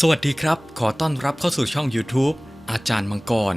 สวัสดีครับ ขอต้อนรับเข้าสู่ช่อง YouTube อาจารย์มังกร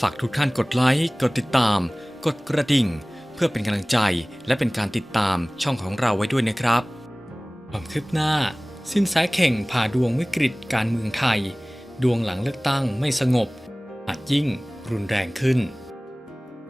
ฝากทุกท่านกดไลค์ กดติดตาม กดกระดิ่ง เพื่อเป็นกำลังใจ และเป็นการติดตามช่องของเราไว้ด้วยนะครับ ความคืบหน้า สิ้นสายเข่งผ่าดวงวิกฤตการเมืองไทย ดวงหลังเลือกตั้งไม่สงบ อาจยิ่งรุนแรงขึ้น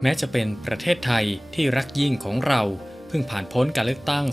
แม้จะเป็นประเทศไทยที่รักยิ่งของเรา เพิ่งผ่านพ้นการเลือกตั้ง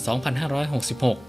2566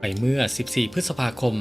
ไปเมื่อ 14 พฤษภาคม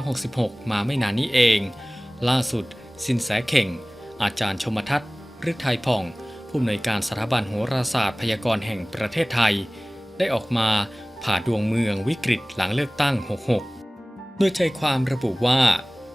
2566 มาไม่นานนี้เอง ล่าสุด สินแสเข่ง อาจารย์ชมทัศน์ฤทัยผ่อง ผู้อำนวยการสถาบันโหราศาสตร์พยากรณ์แห่งประเทศไทย ได้ออกมาผ่าดวงเมืองวิกฤตหลังเลือกตั้ง 66 ด้วยใจความระบุว่า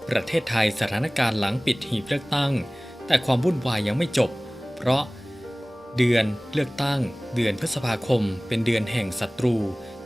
ประเทศไทยสถานการณ์หลังปิดหีบเลือกตั้ง แต่ความวุ่นวายยังไม่จบ เพราะเดือนเลือกตั้ง เดือนพฤษภาคม เป็นเดือนแห่งศัตรู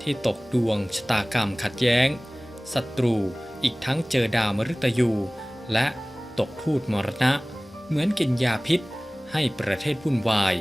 ที่ตกดวงชะตากรรมขัดแย้งศัตรูอีกทั้งเจอดาวมฤตยู และตกพูดมรณะ เหมือนกินยาพิษให้ประเทศวุ่นวาย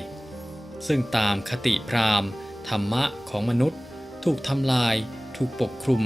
ซึ่งตามคติพราหมณ์ ธรรมะของมนุษย์ ถูกทำลายถูกปกคลุม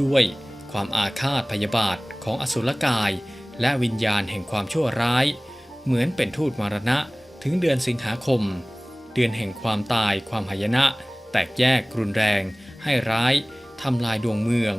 ด้วยความอาฆาตพยาบาทของอสุรกาย และวิญญาณแห่งความชั่วร้าย เหมือนเป็นทูตมรณะถึงเดือนสิงหาคม เดือนแห่งความตายความหายนะ แตกแยกรุนแรง ให้ร้ายทำลายดวงเมือง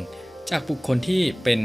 จากบุคคลที่เป็น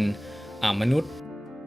อมนุษย์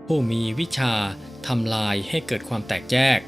ผู้มีวิชาทำลายให้เกิดความแตกแยก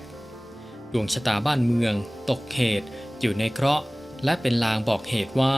ดวงชะตาบ้านเมือง ตกเหตุ อยู่ในเคราะห์ และเป็นลางบอกเหตุว่า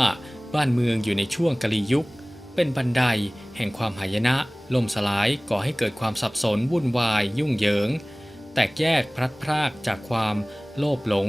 บ้านเมืองอยู่ในช่วงกะลียุค เป็นบันไดแห่งความหายนะล่มสลายก่อให้เกิดความสับสนวุ่นวาย ยุ่งเหยิง แตกแยกพลัดพรากจากความโลภหลง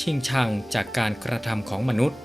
ชิงชังจากการกระทำของมนุษย์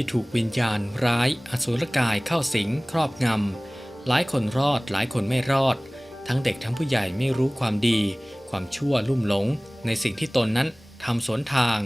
ที่ถูกวิญญาณร้าย อสุรกายเข้าสิงครอบงำ หลายคนรอดหลายคนไม่รอด ทั้งเด็กทั้งผู้ใหญ่ไม่รู้ความดี ความชั่วลุ่มหลง ในสิ่งที่ตนนั้นทำสวนทาง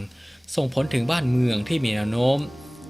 ส่งผลถึงบ้านเมืองที่มีแนวโน้ม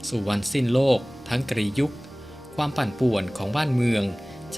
สู่วันสิ้นโลก ทั้งกรียุค ความปั่นป่วนของบ้านเมือง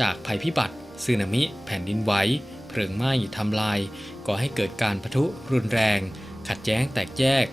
จากภัยพิบัติสึนามิ แผ่นดินไหวเพลิงไหม้ทำลายก่อให้เกิดการปะทุรุนแรง ขัดแย้งแตกแยก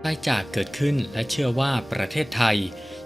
ไล่จากเกิดขึ้นและเชื่อว่าประเทศไทย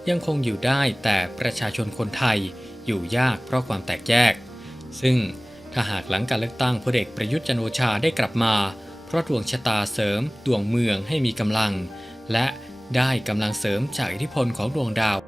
ยังคงอยู่ได้แต่ประชาชนคนไทยอยู่ยากเพราะความแตกแยก ซึ่งถ้าหากหลังการเลือกตั้งพลเอกประยุทธ์จันโอชาได้กลับมา เพราะดวงชะตาเสริมดวงเมืองให้มีกำลัง และได้กำลังเสริมจากอิทธิพลของดวงดาว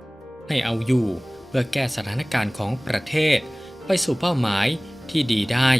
ให้เอาอยู่ เพื่อแก้สถานการณ์ของประเทศ ไปสู่เป้าหมายที่ดีได้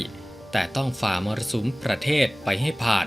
แต่ต้องฝ่ามรสุมประเทศไปให้ผ่าน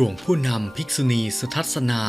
ดวงผู้นำภิกษุณีสุทัศนา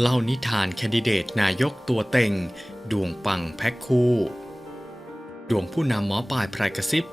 เล่านิทานแคนดิเดตนายกตัวเต็ง ดวงปังแพ็คคู่ ดวงผู้นำหมอปลายพรายกระซิบ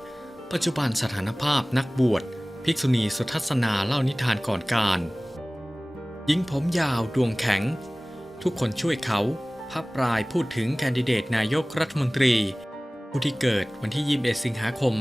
ปัจจุบันสถานภาพนักบวช ภิกษุณีสุทัศนาเล่านิทานก่อนการหญิงผมยาวดวงแข็ง ทุกคนช่วยเขาพับปลายพูดถึงแคนดิเดตนายกรัฐมนตรี ผู้ที่เกิดวันที่ 21 สิงหาคม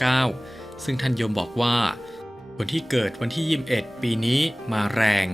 2529 ซึ่งท่านยมบอกว่า คนที่เกิดวันที่ 21 ปีนี้มาแรง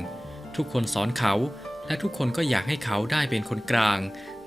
ทุกคนสอนเขา และทุกคนก็อยากให้เขาได้เป็นคนกลาง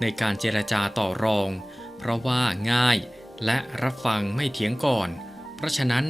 ในการเจรจาต่อรอง เพราะว่าง่ายและรับฟังไม่เถียงก่อน เพราะฉะนั้น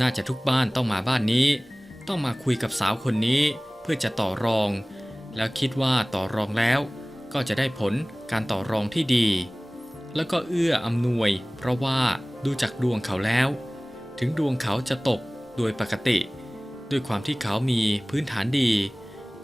น่าจะทุกบ้านต้องมาบ้านนี้ ต้องมาคุยกับสาวคนนี้เพื่อจะต่อรอง แล้วคิดว่าต่อรองแล้ว ก็จะได้ผลการต่อรองที่ดี แล้วก็เอื้ออำนวย เพราะว่าดูจากดวงเขาแล้ว ถึงดวงเขาจะตก โดยปกติ ด้วยความที่เขามีพื้นฐานดี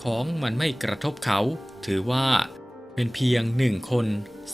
ของมันไม่กระทบเขา ถือว่าเป็นเพียงหนึ่งคน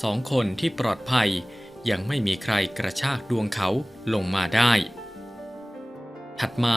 สองคนที่ปลอดภัย ยังไม่มีใครกระชากดวงเขาลงมาได้ ถัดมา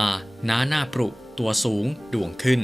น้าหน้าปรุตัวสูงดวงขึ้น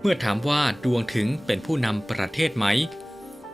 เมื่อถามว่าดวงถึงเป็นผู้นำประเทศไหม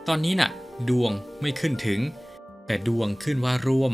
ตอนนี้น่ะ ดวงไม่ขึ้นถึง แต่ดวงขึ้นว่าร่วม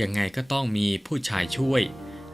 ยังไงก็ต้องมีผู้ชายช่วย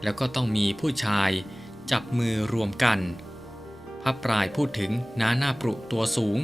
แล้วก็ต้องมีผู้ชายจับมือรวมกันพับปลายพูดถึงน้าหน้าปรุตัวสูง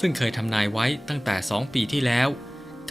ซึ่งเคยทำนายไว้ตั้งแต่2ปีที่แล้ว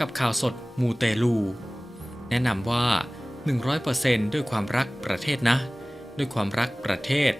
กับข่าวสดมูเตลู แนะนำว่า 100%ด้วยความรักประเทศนะ ด้วยความรักประเทศ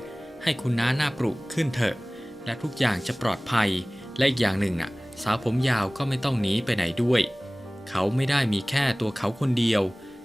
ให้คุณน้าหน้าปรุขึ้นเถอะ และทุกอย่างจะปลอดภัย และอีกอย่างหนึ่งน่ะ สาวผมยาวก็ไม่ต้องหนีไปไหนด้วย เขาไม่ได้มีแค่ตัวเขาคนเดียว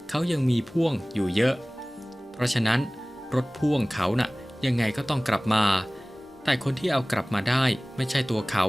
เขายังมีพ่วงอยู่เยอะ ราะฉะนั้นรถพ่วงเขาน่ะยังไงก็ต้องกลับมา แต่คนที่เอากลับมาได้ไม่ใช่ตัวเขา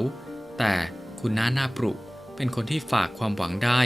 แต่คุณน้าหน้าปรุเป็นคนที่ฝากความหวังได้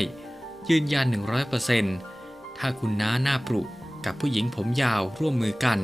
ยืนยัน 100%แถ้าคุณน้าหน้าปรุกับผู้หญิงผมยาวร่วมมือกัน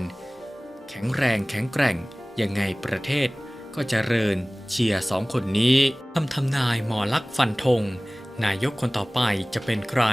แข็งแรงแข็งแกร่งยังไงประเทศก็จเจริญเชียร์สองคนนี้คำทำนายหมอลักษ์ฟันธงนายกคนต่อไปจะเป็นใคร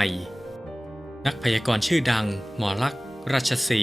นักพยากรณ์ชื่อดังหมอลักษ์ ราชสี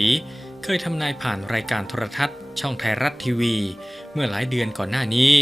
เคยทำนายผ่านรายการโทรทัศน์ ช่องไทยรัฐทีวี เมื่อหลายเดือนก่อนหน้านี้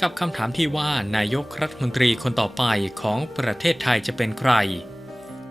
กับคำถามที่ว่านายกรัฐมนตรีคนต่อไปของประเทศไทยจะเป็นใคร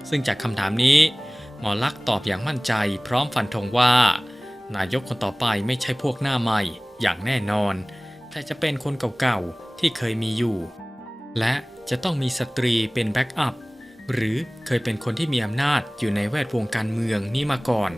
ซึ่งจากคำถามนี้ หมอลักษ์ตอบอย่างมั่นใจ พร้อมฟันธงว่า นายกคนต่อไปไม่ใช่พวกหน้าใหม่อย่างแน่นอน แต่จะเป็นคนเก่าๆที่เคยมีอยู่ และจะต้องมีสตรีเป็นแบ็กอัพ หรือเคยเป็นคนที่มีอำนาจอยู่ในแวดวงการเมืองนี้มาก่อน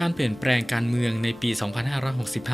การเปลี่ยนแปลงการเมืองในปี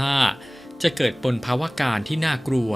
2565 จะเกิดปนภาวะการที่น่ากลัว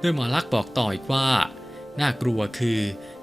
โดยหมอลักษ์บอกต่ออีกว่า น่ากลัวคือ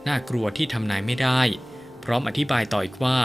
น่ากลัวที่ทำนายไม่ได้ พร้อมอธิบายต่ออีกว่า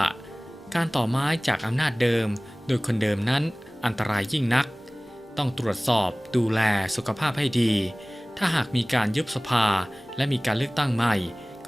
การต่อไม้จากอำนาจเดิม โดยคนเดิมนั้นอันตรายยิ่งนัก ต้องตรวจสอบดูแลสุขภาพให้ดี ถ้าหากมีการยุบสภาและมีการเลือกตั้งใหม่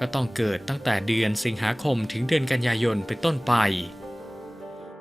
ก็ต้องเกิดตั้งแต่เดือนสิงหาคมถึงเดือนกันยายนเป็นต้นไป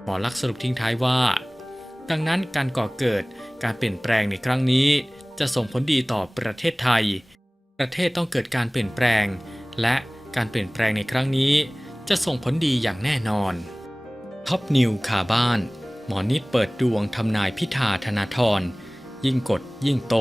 หมอลักษณ์สรุปทิ้งท้ายว่า ดังนั้นการก่อเกิดการเปลี่ยนแปลงในครั้งนี้ จะส่งผลดีต่อประเทศไทย ประเทศต้องเกิดการเปลี่ยนแปลง และการเปลี่ยนแปลงในครั้งนี้ จะส่งผลดีอย่างแน่นอนท็อปนิวคาบ้าน หมอนิดเปิดดวงทำนายพิธาธนาธรยิ่งกดยิ่งโต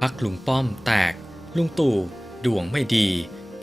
พักลุงป้อมแตก ลุงตู่ดวงไม่ดี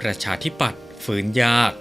ประชาธิปัตย์ฝืนยาก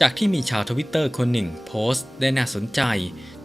จากที่มีชาวทวิตเตอร์คนหนึ่งโพสต์ได้น่าสนใจ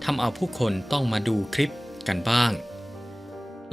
ทำเอาผู้คนต้องมาดูคลิปกันบ้าง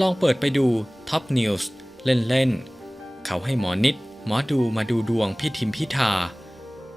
ลองเปิดไปดู Top News เล่นๆ เขาให้หมอนิดหมอดูมาดูดวงพี่ทิมพิธา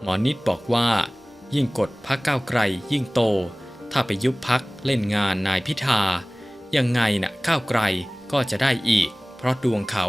หมอนิดบอกว่า ยิ่งกดพักก้าวไกลยิ่งโต ถ้าไปยุบพักเล่นงานนายพิธา ยังไงนะ่ะก้าวไกลก็จะได้อีก เพราะดวงเขา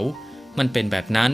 มันเป็นแบบนั้น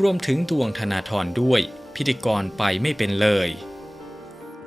รวมถึงดวงธนาธรด้วย พิธีกรไปไม่เป็นเลย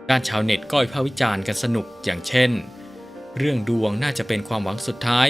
ด้านชาวเน็ตก็วิพากษ์วิจารณ์กันสนุกอย่างเช่น เรื่องดวงน่าจะเป็นความหวังสุดท้าย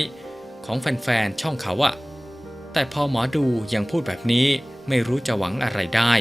ของแฟนๆช่องเขาอะแต่พอหมอดูยังพูดแบบนี้ไม่รู้จะหวังอะไรได้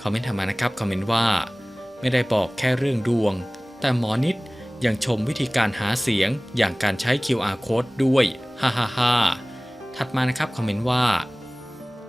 คอมเมนต์ทำมานะครับคอมเมนต์ว่า ไม่ได้บอกแค่เรื่องดวง แต่หมอนิดยังชมวิธีการหาเสียงอย่างการใช้ QR code ด้วย ฮ่าฮ่าฮ่าถัดมานะครับคอมเมนต์ว่า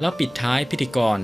แล้วปิดท้ายพิธีกร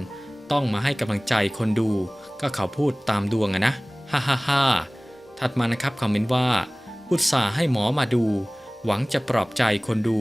ต้องมาให้กำลังใจคนดู ก็เขาพูดตามดวงอะนะฮ่าฮ่าฮ่าถัดมานะครับคอมเมนต์ว่าอุตส่าห์ให้หมอมาดู หวังจะปลอบใจคนดู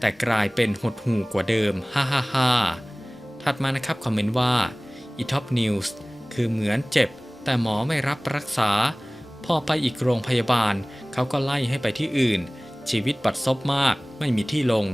แต่กลายเป็นหดหู่กว่าเดิมฮ่าฮ่าฮ่าถัดมานะครับคอมเมนต์ว่าอีท็อปนิวส์คือเหมือนเจ็บ แต่หมอไม่รับรักษา พอไปอีกโรงพยาบาล เขาก็ไล่ให้ไปที่อื่น ชีวิตบัดซบมากไม่มีที่ลง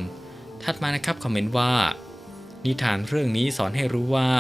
ถัดมานะครับคอมเมนต์ว่า นิทานเรื่องนี้สอนให้รู้ว่า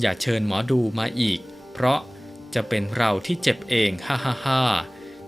อย่าเชิญหมอดูมาอีก เพราะจะเป็นเราที่เจ็บเองฮ่าฮ่าฮ่า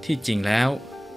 ที่จริงแล้ว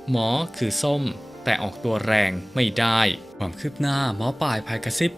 หมอคือส้ม แต่ออกตัวแรงไม่ได้ ความคืบหน้าหมอป่ายภายกระซิบ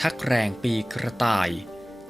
ทักแรงปีกระต่าย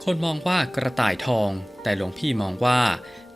คนมองว่ากระต่ายทอง แต่หลวงพี่มองว่า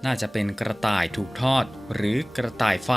น่าจะเป็นกระต่ายถูกทอด หรือกระต่ายไฟ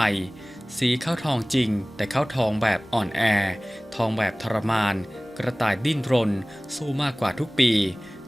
สีข้าวทองจริง แต่ข้าวทองแบบอ่อนแอ ทองแบบทรมาน กระต่ายดิ้นรน สู้มากกว่าทุกปี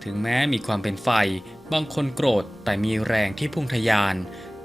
ถึงแม้มีความเป็นไฟ บางคนโกรธแต่มีแรงที่พุ่งทะยาน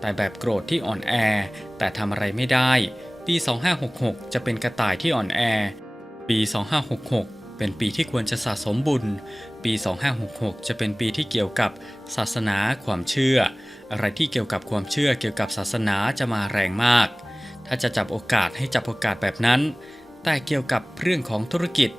แต่แบบโกรธที่อ่อนแอ แต่ทำอะไรไม่ได้ ปี 2566 จะเป็นกระต่ายที่อ่อนแอ ปี 2566 เป็นปีที่ควรจะสะสมบุญ ปี 2566 จะเป็นปีที่เกี่ยวกับศาสนาความเชื่อ อะไรที่เกี่ยวกับความเชื่อเกี่ยวกับศาสนาจะมาแรงมาก ถ้าจะจับโอกาสให้จับโอกาสแบบนั้นแต่เกี่ยวกับเรื่องของธุรกิจ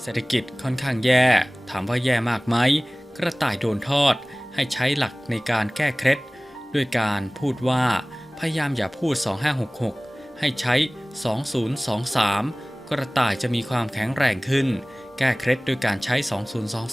เศรษฐกิจค่อนข้างแย่ ถามว่าแย่มากไหมกระต่ายโดนทอดให้ใช้หลักในการแก้เคล็ดด้วยการพูดว่าพยายามอย่าพูด 2566 ให้ใช้ 2023 กระต่ายจะมีความแข็งแรงขึ้น แก้เคล็ดด้วยการใช้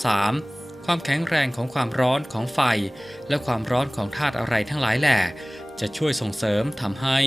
2023 ความแข็งแรงของความร้อนของไฟ และความร้อนของธาตุอะไรทั้งหลายแหล่จะช่วยส่งเสริมทำให้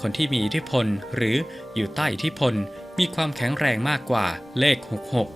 คนที่มีอิทธิพลหรืออยู่ใต้อิทธิพล มีความแข็งแรงมากกว่าเลข 66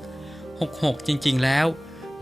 66 จริงๆแล้ว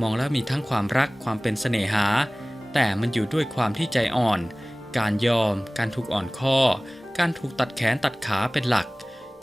มองแล้วมีทั้งความรักความเป็นเสน่หา แต่มันอยู่ด้วยความที่ใจอ่อน การยอม การถูกอ่อนข้อ การถูกตัดแขนตัดขาเป็นหลัก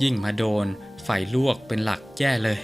ยิ่งมาโดนไฟลวกเป็นหลักแย่เลย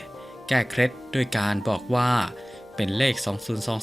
แก้เคล็ดด้วยการบอกว่าเป็นเลข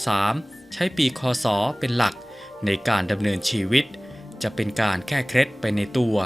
2023 ใช้ปีคศเป็นหลักในการดำเนินชีวิต จะเป็นการแค่เคล็ดไปในตัว